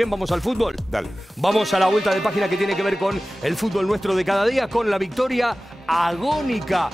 Bien, vamos al fútbol. Dale. Vamos a la vuelta de página que tiene que ver con el fútbol nuestro de cada día, con la victoria agónica.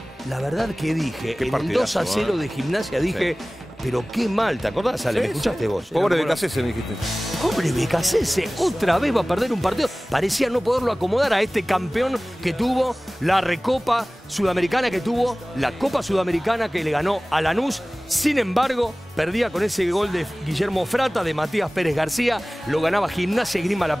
La verdad que dije, Qué en el partidazo, 2 a 0 ¿eh? de gimnasia dije, pero qué mal, ¿te acordás, Ale? ¿Me escuchaste sí. vos? Pobre Cacese, me dijiste. Pobre Becasese, otra vez va a perder un partido. Parecía no poderlo acomodar a este campeón que tuvo la Recopa Sudamericana, que tuvo la Copa Sudamericana que le ganó a Lanús. Sin embargo, perdía con ese gol de Guillermo Frata, de Matías Pérez García. Lo ganaba Gimnasia y Grima La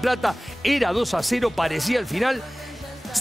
Plata. Era 2 a 0, parecía el final.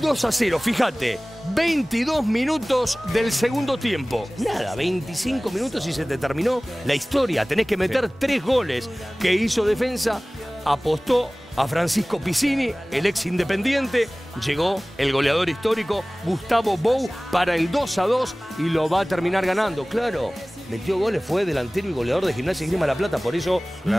2 a 0, fíjate. 22 minutos del segundo tiempo. Nada, 25 minutos y se te terminó la historia. Tenés que meter tres goles que hizo defensa. Apostó a Francisco Piscini, el ex independiente. Llegó el goleador histórico Gustavo Bou para el 2 a 2 y lo va a terminar ganando. Claro, metió goles, fue delantero y goleador de Gimnasia y Grima La Plata, por eso no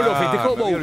lo Claro, festejó Bou.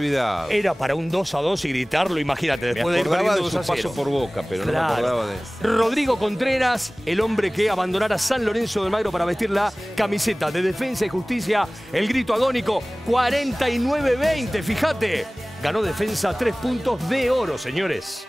Era para un 2 a 2 y gritarlo, imagínate, Me después de ir acordaba de 2 su a 0. paso por Boca, pero no me acordaba de... Rodrigo Contreras, el hombre que abandonara San Lorenzo de Magro para vestir la camiseta de Defensa y Justicia. El grito agónico, 49-20, fíjate. Ganó Defensa tres puntos de oro, señores.